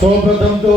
સૌપ્રથમ તો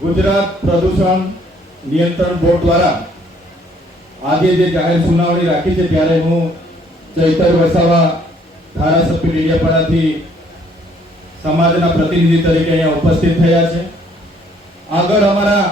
ગુજરાત પ્રદૂષણ નિયંત્રણ બોર્ડ દ્વારા આજે જે જાહેર સુનાવણી રાખી છે, ત્યારે હું ચૈતર વસાવા ધારાસભ્ય ડેડિયાપાડાથી સમાજના પ્રતિનિધિ તરીકે અહીંયા ઉપસ્થિત થયા છે. આગળ અમારા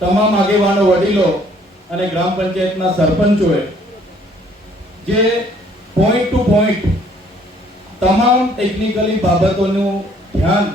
તમામ આગેવાનો, વડીલો અને ગ્રામ પંચાયતના સરપંચોએ જે પોઈન્ટ ટુ પોઈન્ટ તમામ ટેકનિકલી બાબતોનું ધ્યાન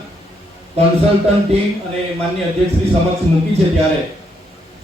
કન્સલ્ટન્ટ ટીમ અને માન્ય અધ્યક્ષશ્રી સમક્ષ મૂકી છે ત્યારે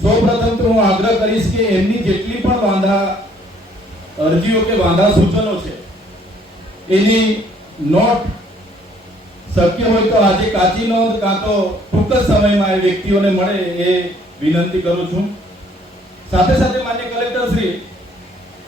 સૌપ્રથમ તો હું આગ્રહ કરીશ કે એમની જેટલી પણ વાંધા, અરજીઓ કે વાંધા સૂચનો છે, એની નોટ શક્ય હોય તો આજે કાચી નોંધ કાં તો ટૂંક જ સમયમાં એ વ્યક્તિઓને મળે એ વિનંતી કરું છું. સાથે સાથે માન્ય કલેક્ટર શ્રી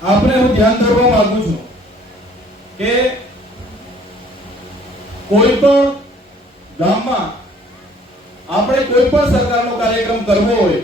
આપણે હું ધ્યાન દોરવા માંગુ છું કે કોઈ પણ ગામમાં આપણે કોઈ પણ સરકારનો કાર્યક્રમ કરવો હોય,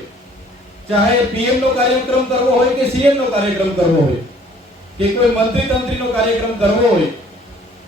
ચાહે પીએમ નો કાર્યક્રમ કરવો હોય કે સીએમ નો કાર્યક્રમ કરવો હોય, કે કોઈ મંત્રી તંત્રીનો કાર્યક્રમ કરવો હોય,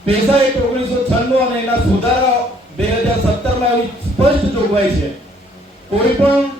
પૈસા એક્ટ ઓગણીસો છન્નું અને એના સુધારા બે હજાર સત્તરમાં એવી સ્પષ્ટ જોગવાઈ છે. કોઈ પણ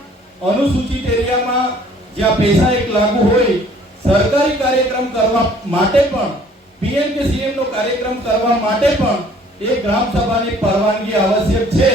અનુસૂચિત એરિયામાં જ્યાં પૈસા એક લાગુ હોય, સરકારી કાર્યક્રમ કરવા માટે પણ પીએમ કે સીએમ નો કાર્યક્રમ કરવા માટે પણ એ ગ્રામ સભાની પરવાનગી આવશ્યક છે.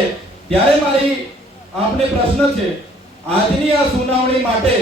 ત્યારે મારી આપને પ્રશ્ન છે આજની આ સુનાવણી માટે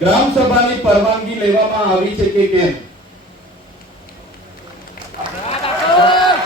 ગ્રામ સભાની પરવાનગી લેવામાં આવી છે કે કેમ?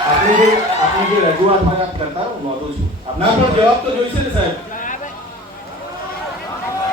આપણી જે રજૂઆત હોય આપ કરતા રહો નોંધું છું. ના પણ જવાબ તો જોઈશે ને સાહેબ.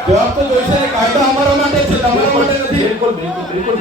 જવાબ તો જોઈશે ને કાયદા અમારા માટે છે તમારા માટે નથી. બિલકુલ બિલકુલ બિલકુલ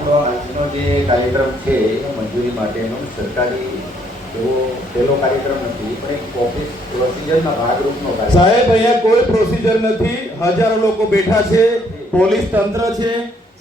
આપણો આજનો જે કાર્યક્રમ છે મંજૂરી માટેનો સરકારી એવો પહેલો કાર્યક્રમ નથી, પણ એક ઓફિસ પ્રોસિજરના ભાગરૂપનો સાહેબ, અહીંયા કોઈ પ્રોસિજર નથી. હજારો લોકો બેઠા છે. પોલીસ તંત્ર છે.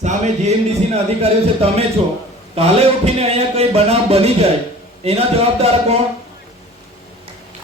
સામે જીએમડીસી ના અધિકારીઓ છે. તમે છો. કાલે ઉઠીને અહીંયા કઈ બનાવ બની જાય. એના જવાબદાર કોણ?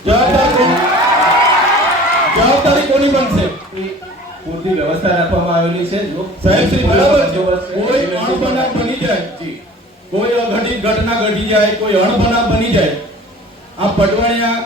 જવાબદાર કોણ? જવાબદારી કોની બનશે? પૂરતી વ્યવસ્થા રાખવામાં આવેલી છે. સાહેબ શ્રી બરાબર છે. કોઈ અણબનાવ બની જાય. કોઈ અઘટિત ઘટના ઘટી જાય કોઈ અણબનાવ બની જાય. આ પટવાણિયા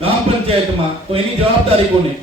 ગ્રામ પંચાયતમાં તો એની જવાબદારી કોને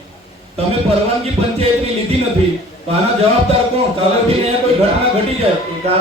તમે પરવાનગી પંચાયતની લીધી નથી તો આના જવાબદાર કોણ? કાલે ઉઠીને કોઈ ઘટના ઘટી જાય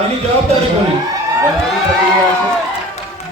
એની જવાબદારી કોની.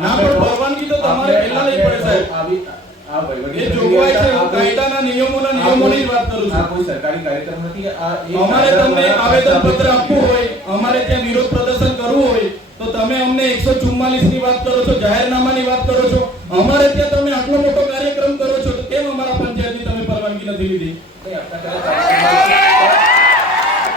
ના પણ પરવાનગી તો તમારે પહેલા લઈ પડે સાહેબ. આવી આ એ જોગવાઈ છે હું કાયદાના નિયમોના નિયમોની વાત કરું આ કોઈ સરકારી કાર્યક્રમ નથી આ અમારે તમને આવેદન પત્ર આપવું હોય અમારે ત્યાં વિરોધ પ્રદર્શન કરવું હોય તો તમે અમને 144 ની વાત કરો છો જાહેરનામાની વાત કરો છો. અમારે ત્યાં તમે આટલો મોટો કાર્યક્રમ કરો છો તો કેમ અમારા પંચાયતની તમે પરવાનગી નથી લીધી? નહીં, આપણા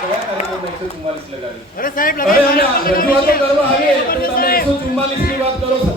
કયા કાર્યક્રમમાં 144 લગાડી? અરે સાહેબ અરે અમે રજૂઆતો કરવા આવીએ તો તમે 144 ની વાત કરો છો.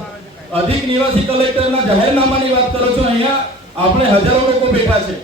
અધિક નિવાસી કલેક્ટરના જાહેરનામાની વાત કરો છો, અહીંયા આપણે હજારો લોકો બેઠા છે.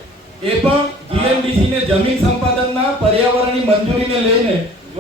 એ પણ જીએમડીસી ને જમીન સંપાદનના પર્યાવરણની મંજૂરીને લઈને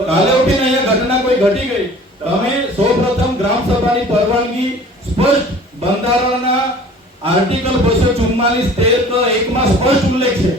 કાલે ઉઠીને અહીંયા ઘટના કોઈ ઘટી ગઈ. તમે સૌપ્રથમ ગ્રામ સભાની પરવાનગી સ્પષ્ટ બંધારણના આર્ટિકલ 244 તેર ક એકમાં સ્પષ્ટ ઉલ્લેખ છે.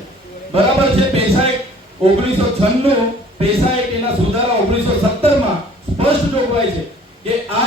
બરાબર છે પૈસા એક 1996 પૈસા એક એના સુધારા 1917 માં સ્પષ્ટ જોગવાઈ છે.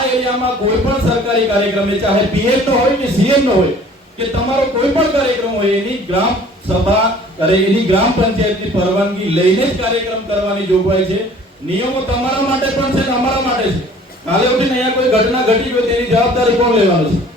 એરિયામાં કોઈ પણ સરકારી કાર્યક્રમ, ચાહે પીએમ નો હોય કે સીએમ નો હોય, કે તમારો કોઈ પણ કાર્યક્રમ હોય, એની ગ્રામ સભા, અરે એની ગ્રામ પંચાયતની પરવાનગી લઈને જ કાર્યક્રમ કરવાની જોગવાઈ છે. નિયમો તમારા માટે પણ છે અમારા માટે છે. કાલે ઉઠીને અહીંયા કોઈ ઘટના ઘટી હોય તેની જવાબદારી કોણ લેવાનું છે?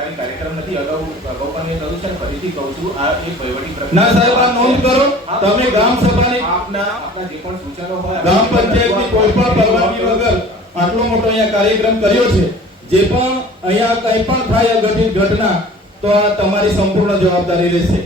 કોઈ કાર્યક્રમ નથી અગાઉ અગાઉ પણ મેં કહ્યું છે ફરીથી કહું છું આ એક વહીવટી પ્રક્રિયા ના સાહેબ આ નોંધ કરો તમે ગ્રામ સભાની આપના આપના જે પણ સૂચનો હોય ગ્રામ પંચાયતની કોઈ પણ પરવાનગી વગર આટલો મોટો અહીંયા કાર્યક્રમ કર્યો છે જે પણ અહીંયા કંઈ પણ થાય અઘટિત ઘટના તો આ તમારી સંપૂર્ણ જવાબદારી રહેશે.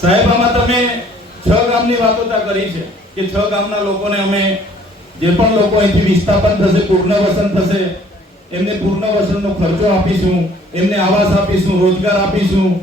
સાહેબ આમાં તમે છ ગામની વાતો ત્યાં કરી છે કે છ ગામના લોકોને અમે જે પણ લોકો અહીંથી વિસ્થાપન થશે, પુનર્વસન થશે, એમને પુનર્વસનનો ખર્ચો આપીશું, એમને આવાસ આપીશું, રોજગાર આપીશું.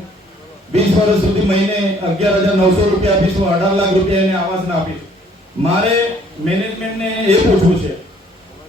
વીસ વર્ષ સુધી મહિને અગિયાર હજાર નવસો રૂપિયા આપીશું, અઢાર લાખ રૂપિયા એને આવાસના આપીશું. મારે મેનેજમેન્ટને એ પૂછવું છે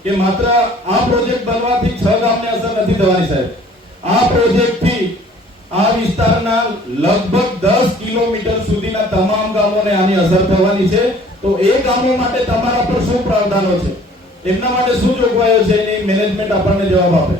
કે માત્ર આ પ્રોજેક્ટ બનવાથી છ ગામને અસર નથી થવાની સાહેબ. આ પ્રોજેક્ટથી આ વિસ્તારના લગભગ દસ કિલોમીટર સુધીના તમામ ગામોને આની અસર થવાની છે. તો એ ગામો માટે તમારા પર શું પ્રાવધાનો છે? એમના માટે શું જોગવાઈઓ છે? એની મેનેજમેન્ટ આપણને જવાબ આપે.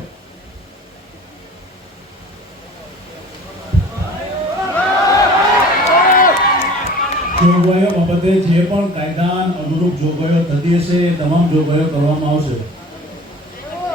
જોગવાઈઓ બાબતે જે પણ કાયદા અનુરૂપ જોગવાઈઓ થતી હશે એ તમામ જોગવાઈઓ કરવામાં આવશે.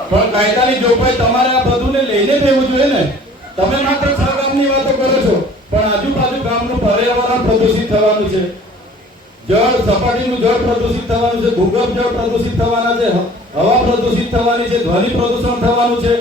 પણ કાયદાની જોગવાઈ તમારે આ બધુંને લઈને રહેવું જોઈએ ને? તમે માત્ર ગામની વાતો કરો છો, પણ આજુબાજુ ગામનું પર્યાવરણ પ્રદૂષિત થવાનું છે. જળ, સપાટીનું જળ પ્રદૂષિત થવાનું છે, ભૂગર્ભ જળ પ્રદૂષિત થવાના છે હવા પ્રદૂષિત થવાની છે, ધ્વનિ પ્રદૂષણ થવાનું છે,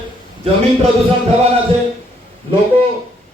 જમીન પ્રદૂષણ થવાના છે. લોકો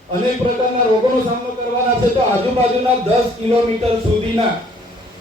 અનેક પ્રકારના રોગોનો સામનો કરવાના છે, તો આજુબાજુના દસ કિલોમીટર સુધીના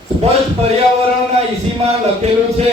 સ્પષ્ટ પર્યાવરણના ઈસીમાં લખેલું છે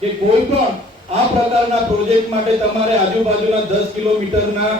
કે કોઈ પણ આ પ્રકારના પ્રોજેક્ટ માટે તમારે આજુબાજુના દસ કિલોમીટરના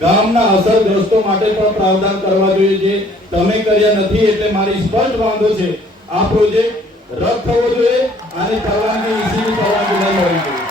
ગામના અસરગ્રસ્તો માટે પણ પ્રાવધાન કરવા જોઈએ જે તમે કર્યા નથી એટલે મારી સ્પષ્ટ વાંધો છે. આ પ્રોજેક્ટ રદ થવો જોઈએ અને પરવાનગી ઈસીની પરવાનગી નહીં હોવી જોઈએ.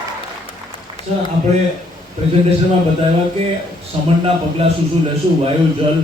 સર, આપણે પ્રેઝન્ટેશનમાં બતાવ્યા કે સમનના પગલાં શું શું લેશું? વાયુ જલ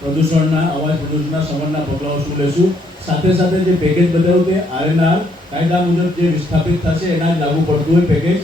પ્રદૂષણના, અવાજ પ્રદૂષણના સમનના પગલાઓ શું લેશું? સાથે સાથે જે પેકેજ બતાવ્યું કે આરએનઆર કાયદા મુજબ જે વિસ્થાપિત થશે એના જ લાગુ પડતું હોય પેકેજ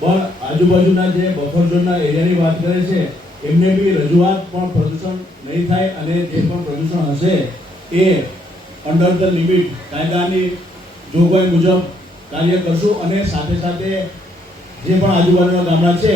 પણ આજુબાજુના જે બફર ઝોનના એરિયાની વાત કરે છે એમને બી રજૂઆત પણ પ્રદૂષણ નહીં થાય અને જે પણ પ્રદૂષણ હશે એ અંડર ધ લિમિટ કાયદાની જોગવાઈ મુજબ કાર્ય કરશું અને સાથે સાથે જે પણ આજુબાજુના ગામડા છે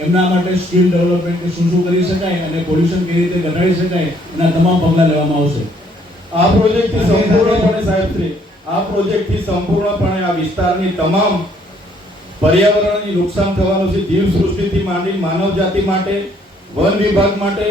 એમના માટે સ્કિલ ડેવલપમેન્ટ શું શું કરી શકાય અને પોલ્યુશન કેવી રીતે ઘટાડી શકાય એના તમામ પગલાં લેવામાં આવશે. આ પ્રોજેક્ટ સંપૂર્ણપણે સાહેબશ્રી આ પ્રોજેક્ટથી સંપૂર્ણપણે આ વિસ્તારની તમામ પર્યાવરણની નુકસાન થવાનું છે, જીવ સૃષ્ટિથી માંડી માનવ જાતિ માટે, વન વિભાગ માટે,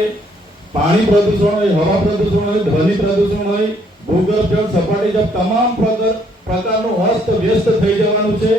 પાણી પ્રદૂષણ હોય, હવા પ્રદૂષણ હોય, ધ્વનિ પ્રદૂષણ હોય, ભૂગર્ભ, જળ, સપાટી, જળ, તમામ પ્રકાર પ્રકારનું અસ્ત વ્યસ્ત થઈ જવાનું છે.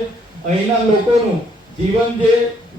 અહીંના લોકોનું જીવન જે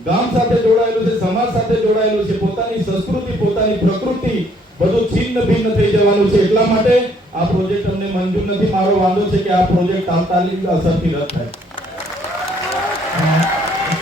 ગામ સાથે જોડાયેલું છે, સમાજ સાથે જોડાયેલું છે, પોતાની સંસ્કૃતિ, પોતાની પ્રકૃતિ બધું છિન્ન ભિન્ન થઈ જવાનું છે. એટલા માટે આ પ્રોજેક્ટ અમને મંજૂર નથી. મારો વાંધો છે કે આ પ્રોજેક્ટ તાત્કાલિક અસરથી રદ થાય.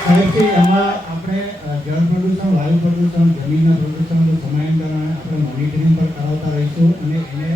સાહેબશ્રી એમાં આપણે જળ પ્રદૂષણ, વાયુ પ્રદૂષણ, જમીનના પ્રદૂષણનું સમયાંતરે આપણે મોનિટરિંગ પણ કરાવતા રહીશું અને એને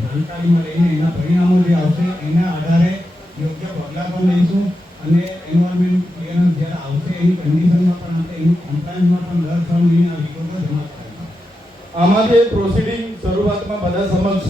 જાણકારીમાં લઈને એના પરિણામો જે આવશે, એના આધારે યોગ્ય પગલાં પણ લઈશું અને એન્વાયરમેન્ટ ક્લિયરન્સ જ્યારે આવશે એની કન્ડિશનમાં પણ આપણે એની કમ્પ્લાયન્સમાં પણ દર ત્રણ મહિને આ વિગતો જમા કરાવીશું આમાં જે પ્રોસિડિંગ શરૂઆતમાં બધા સમક્ષ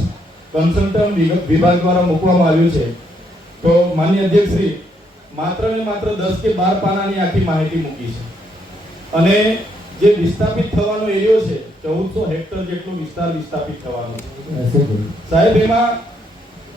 કન્સલ્ટન્ટ વિભાગ દ્વારા મૂકવામાં આવ્યું છે. તો માન્ય અધ્યક્ષશ્રી, માત્ર ને માત્ર દસ કે બાર પાનાની આખી માહિતી મૂકી છે. અને જે વિસ્થાપિત થવાનો એરિયો છે, ચૌદસો હેક્ટર જેટલો વિસ્તાર વિસ્થાપિત થવાનો છે. સાહેબ, એમાં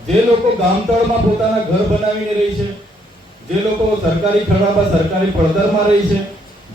જે લોકો ગામતળમાં પોતાના ઘર બનાવીને રહી છે, જે લોકો સરકારી ખરડામાં સરકારી પડતરમાં રહી છે,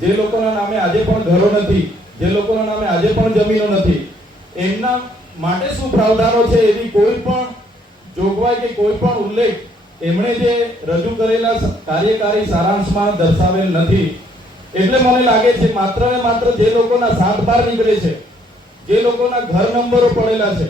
જે લોકોના નામે આજે પણ ઘરો નથી, જે લોકોના નામે આજે પણ જમીનો નથી, એમના માટે શું પ્રાવધાનો છે એવી કોઈ પણ જોગવાઈ કે કોઈ પણ ઉલ્લેખ એમણે જે રજૂ કરેલા કાર્યકારી સારાંશમાં દર્શાવેલ નથી. એટલે મને લાગે છે માત્ર ને માત્ર જે લોકોના સાત બાર નીકળે છે, જે લોકોના ઘર નંબરો પડેલા છે,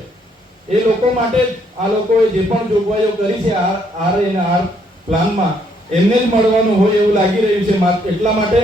એ લોકો માટે આ લોકોએ જે પણ જોગવાઈઓ કરી છે આર આર અને આર પ્લાનમાં, એમને જ મળવાનું હોય એવું લાગી રહ્યું છે એટલા માટે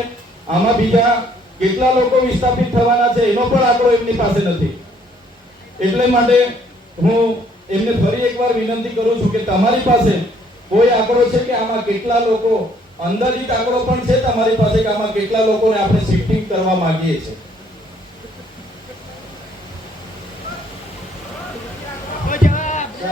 આમાં બીજા કેટલા લોકો વિસ્થાપિત થવાના છે એનો પણ આંકડો એમની પાસે નથી. એટલે માટે હું એમને ફરી એકવાર વિનંતી કરું છું કે તમારી પાસે કોઈ આંકડો છે કે આમાં કેટલા લોકો અંદાજિત આંકડો પણ છે તમારી પાસે કે આમાં કેટલા લોકોને આપણે શિફ્ટિંગ કરવા માંગીએ છીએ?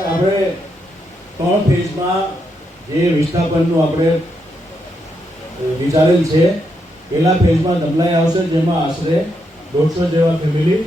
આપણે ત્રણ ફેઝમાં જે વિસ્થાપનનું આપણે વિચારેલ છે, પહેલા ફેઝમાં ધમલાઈ આવશે, જેમાં આશરે દોઢસો જેવા ફેમિલી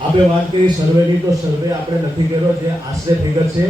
આપણે વાત કરી સર્વેની તો સર્વે આપણે નથી કર્યો, જે આશરે ફિગર છે.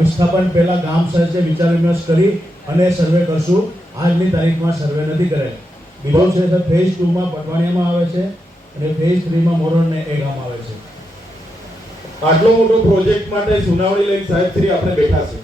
વિસ્થાપન પહેલા ગામ સાથે વિચાર વિમર્શ કરી અને સર્વે કરશું. આજની તારીખમાં સર્વે નથી કરેલ બીજો છે સર ફેઝ ટુમાં પટવાણીયામાં આવે છે અને ફેઝ થ્રીમાં મોરણ ને એ ગામ આવે છે. આટલો મોટો પ્રોજેક્ટ માટે સુનાવણી લઈને સાહેબ શ્રી આપણે બેઠા છે.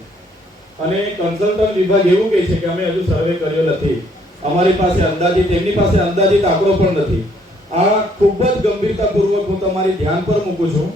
અને કન્સલ્ટન્ટ વિભાગ એવું કહે છે કે અમે હજુ સર્વે કર્યો નથી. અમારી પાસે અંદાજિત, એમની પાસે અંદાજિત આંકડો પણ નથી. આ ખૂબ જ ગંભીરતાપૂર્વક હું તમારી ધ્યાન પર મૂકું છું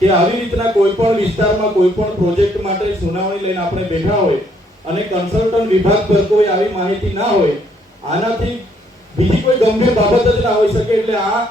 કે આવી રીતના કોઈ પણ વિસ્તારમાં કોઈ પણ પ્રોજેક્ટ માટે સુનાવણી લઈને આપણે બેઠા હોય અને કન્સલ્ટન્ટ વિભાગ પર કોઈ આવી માહિતી ના હોય, આનાથી બીજી કોઈ ગંભીર બાબત જ ના હોઈ શકે એટલે આ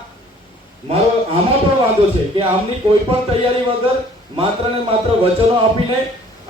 મારો, આમાં પણ વાંધો છે કે આમની કોઈ પણ તૈયારી વગર માત્ર ને માત્ર વચનો આપીને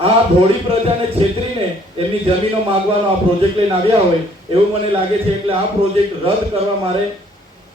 આ ભોળી પ્રજાને છેતરીને એમની જમીનો માગવાનો આ પ્રોજેક્ટ લઈને આવ્યા હોય, એવું મને લાગે છે એટલે આ પ્રોજેક્ટ રદ કરવા મારે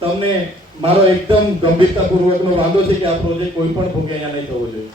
તમને મારો એકદમ ગંભીરતાપૂર્વકનો વાંધો છે કે આ પ્રોજેક્ટ કોઈ પણ ભોગે અહીંયા નહીં થવો જોઈએ.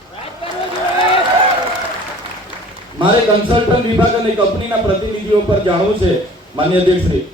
મારે કન્સલ્ટન્ટ વિભાગ અને કંપનીના પ્રતિનિધિઓ પર જાણવું છે, માન્ય અધ્યક્ષશ્રી,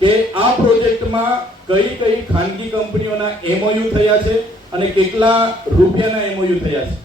કે આ પ્રોજેક્ટમાં કઈ કઈ ખાનગી કંપનીઓના એમઓયુ થયા છે અને કેટલા રૂપિયાના એમઓયુ થયા છે?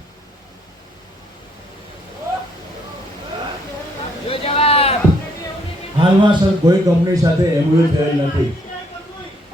હાલમાં સર કોઈ કંપની સાથે એમઓયુ થયેલ નથી.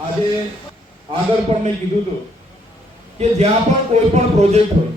આજે આગળ પણ મેં કીધું હતું કે જ્યાં પણ કોઈ પણ પ્રોજેક્ટ હોય,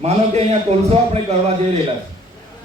માનો કે અહીંયા કોલસો આપણે કરવા જઈ રહેલા છે,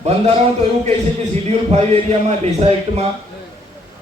બંધારણ તો એવું કહે છે કે શિડ્યુલ ફાઈવ એરિયામાં, પૈસા એક્ટમાં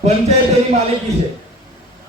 પંચાયત એની માલિકી છે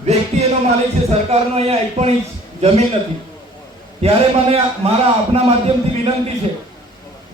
વ્યક્તિ એનો માલિક છે, સરકારનો અહીંયા એક પણ જમીન નથી. ત્યારે મને મારા આપના માધ્યમથી વિનંતી છે,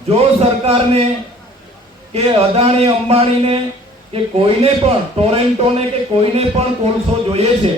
જો સરકારને કે અદાણી, અંબાણીને કે કોઈને પણ, ટોરેન્ટોને કે કોઈને પણ કોલસો જોઈએ છે,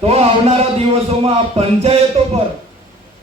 તો આવનારા દિવસોમાં આ પંચાયતો પર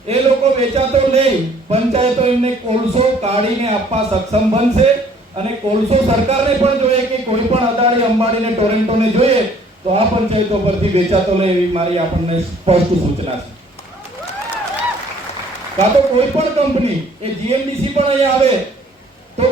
એ લોકો વેચાતો નહીં, પંચાયતો એમને કોલસો કાઢીને આપવા સક્ષમ બનશે અને કોલસો સરકારને પણ જોઈએ કે કોઈ પણ અદાણી, અંબાણીને, ટોરેન્ટોને જોઈએ, તો આ પંચાયતો પરથી વેચાતો નહીં એવી મારી આપણને સ્પષ્ટ સૂચના છે. કાં તો કોઈ પણ કંપની, એ જીએમડીસી પણ અહીંયા આવે, તો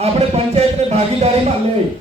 આપણે પંચાયતને ભાગીદારીમાં લઈ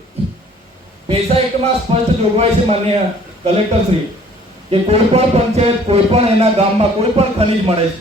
પૈસા એકમાં સ્પષ્ટ જોગવાઈ છે માન્ય કલેક્ટર શ્રી કે કોઈ પણ પંચાયત, કોઈ પણ એના ગામમાં કોઈ પણ ખનીજ મળે છે.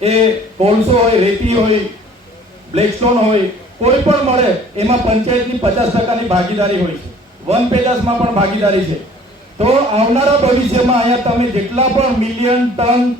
એ કોલસો હોય, રેતી હોય, બ્લેકસ્ટોન હોય, કોઈ પણ મળે, એમાં પંચાયતની પચાસ ટકાની ભાગીદારી હોય છે. વન પેદાશમાં પણ ભાગીદારી છે. તો આવનારા ભવિષ્યમાં અહીંયા તમે જેટલા પણ મિલિયન ટન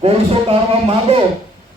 કોલસો કાઢવા માંગો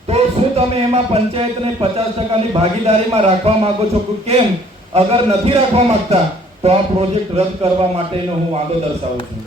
તો શું તમે એમાં પંચાયતને પચાસ ટકાની ભાગીદારીમાં રાખવા માંગો છો? કે કેમ? અગર નથી રાખવા માંગતા, તો આ પ્રોજેક્ટ રદ કરવા માટેનો હું વાંધો દર્શાવું છું.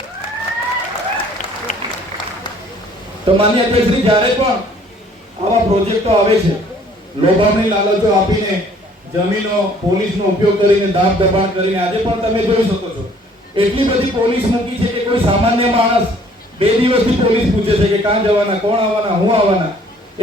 તો માન્ય અધ્યક્ષશ્રી, જ્યારે પણ આવા પ્રોજેક્ટો આવે છે, લોભામણી લાલચો આપીને જમીનો, પોલીસનો ઉપયોગ કરીને દાબ દબાણ કરીને, આજે પણ તમે જોઈ શકો છો, એટલી બધી પોલીસ મૂકી છે કે કોઈ સામાન્ય માણસ બે દિવસથી પોલીસ પૂછે છે કે ક્યાં જવાના, કોણ આવવાના, હું આવવાના.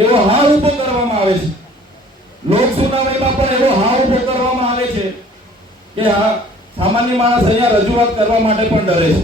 એવો હા ઊભો કરવામાં આવે છે. લોક સુનાવણીમાં પણ એવો હા ઊભો કરવામાં આવે છે કે હા સામાન્ય માણસ અહીંયા રજૂઆત કરવા માટે પણ ડરે છે.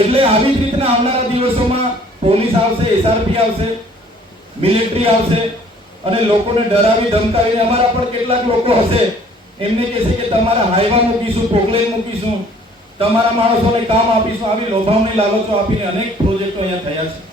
એટલે આવી જ રીતના આવનારા દિવસોમાં પોલીસ આવશે એસઆરપી આવશે મિલિટરી આવશે અને લોકોને ડરાવી ધમકાવીને અમારા પણ કેટલાક લોકો હશે. એમને કહેશે કે તમારા હાઈવા મૂકીશું, પોકલેન મૂકીશું, તમારા માણસોને કામ આપીશું, આવી લોભાવની લાલચો આપીને અનેક પ્રોજેક્ટો અહીંયા થયા છે.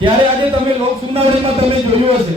ત્યારે આજે તમે લોક સુનાવણીમાં તમે જોયું હશે.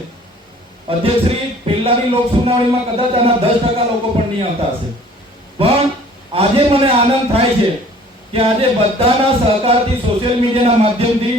અધ્યક્ષશ્રી પહેલાની લોક સુનાવણીમાં કદાચ આના દસ ટકા લોકો પણ નહીં આવતા હશે. પણ આજે મને આનંદ થાય છે કે આજે બધાના સહકારથી સોશિયલ મીડિયાના માધ્યમથી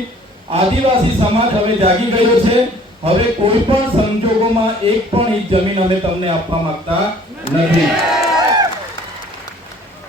આદિવાસી સમાજ હવે જાગી ગયો છે. હવે કોઈ પણ સંજોગોમાં એક પણ ઈ જમીન અમે તમને આપવા માંગતા નથી.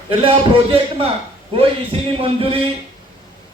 એટલે આ પ્રોજેક્ટમાં કોઈ ઈસીની મંજૂરી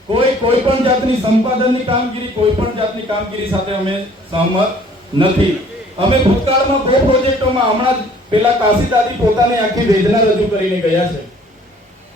કોઈ કોઈ પણ જાતની સંપાદનની કામગીરી, કોઈ પણ જાતની કામગીરી સાથે અમે સહમત નથી. અમે ભૂતકાળમાં બહુ પ્રોજેક્ટોમાં હમણાં જ પેલા કાશી દાદી પોતાની આખી વેદના રજૂ કરીને ગયા છે.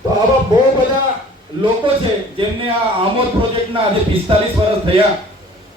તો આવા બહુ બધા લોકો છે જેમને આ આમોદ પ્રોજેક્ટના આજે 45 વર્ષ થયા.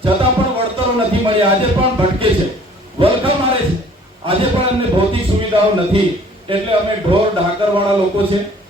છતાં પણ વળતરો નથી મળ્યા આજે પણ ભટકે છે. વલખા મારે છે. આજે પણ અમને ભૌતિક સુવિધાઓ નથી. એટલે અમે ઢોર ઢાકર વાળા લોકો છે.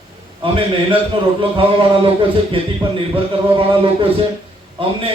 અમે મહેનતનો રોટલો ખાવા વાળા લોકો છે, ખેતી પર નિર્ભર કરવા વાળા લોકો છે. અમને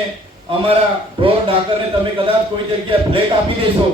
અમારા ઢોર, ડાકરને તમે કદાચ કોઈ જગ્યાએ ફ્લેટ આપી દેશો,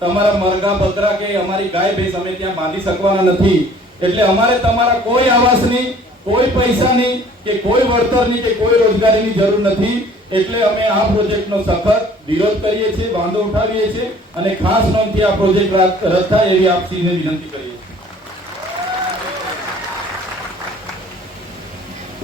તમારા મરઘા, બકરા કે અમારી ગાય, ભેંસ અમે ત્યાં બાંધી શકવાના નથી. એટલે અમારે તમારા કોઈ આવાસની, કોઈ પૈસાની કે કોઈ વળતરની કે કોઈ રોજગારીની જરૂર નથી. એટલે અમે આ પ્રોજેક્ટનો સખત વિરોધ કરીએ છીએ, વાંધો ઉઠાવીએ છીએ અને ખાસ નોંધથી આ પ્રોજેક્ટ રદ થાય એવી આપસીને વિનંતી કરીએ છીએ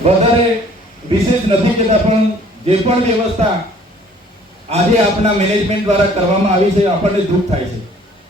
વધારે વિશેષ નથી કહેતા, પણ જે પણ વ્યવસ્થા આજે આપના મેનેજમેન્ટ દ્વારા કરવામાં આવી છે, આપણને દુઃખ થાય છે.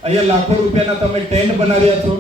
અહીંયા લાખો રૂપિયાના તમે ટેન્ટ બનાવ્યા છો.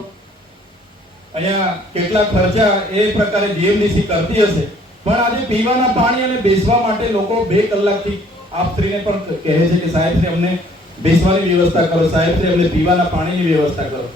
અહીંયા કેટલા ખર્ચા એ પ્રકારે જીએમડીસી કરતી હશે. પણ આજે પીવાના પાણી અને બેસવા માટે લોકો બે કલાકથી આપ શ્રીને પણ કહે છે કે સાહેબ અમને બેસવાની વ્યવસ્થા કરો, સાહેબ અમને પીવાના પાણીની વ્યવસ્થા કરો.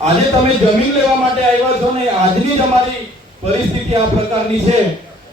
આજે તમે જમીન લેવા માટે આવ્યા છો ને, આજની જ અમારી પરિસ્થિતિ આ પ્રકારની છે.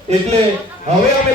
એટલે હવે અમે